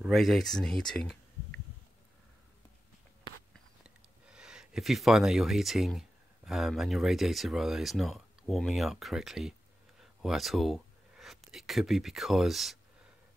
radiators and heating. If you find that your heating um, and your radiator rather is not warming up correctly or at all, it could be because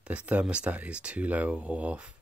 the thermostat is too low or off.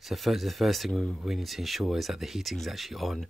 So first, the first thing we, need to ensure is that the heating is actually on.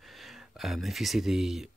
Um, if you see the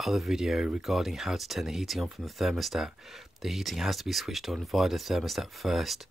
other video regarding how to turn the heating on from the thermostat, the heating has to be switched on via the thermostat first.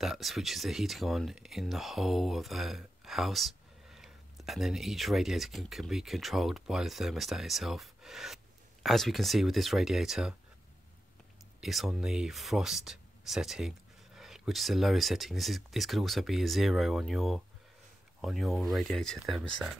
That switches the heating on in the whole of the house, and then each radiator can, can be controlled by the thermostat itself. As we can see with this radiator, it's on the frost setting, which is a lower setting. This is this could also be a zero on your on your radiator thermostat.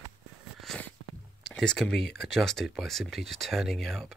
This can be adjusted by simply just turning it up.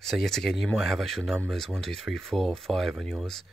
So yet again, you might have actual numbers one, two, three, four, five on yours.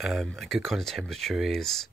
Um, a good kind of temperature is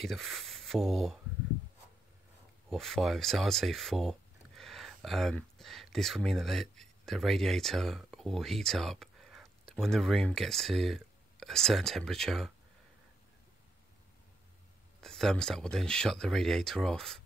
either four or five. So I'd say four. Um, this will mean that the, the radiator will heat up when the room gets to a certain temperature. The thermostat will then shut the radiator off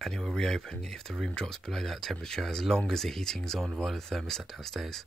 and it will reopen if the room drops below that temperature as long as the heating's on via the thermostat downstairs.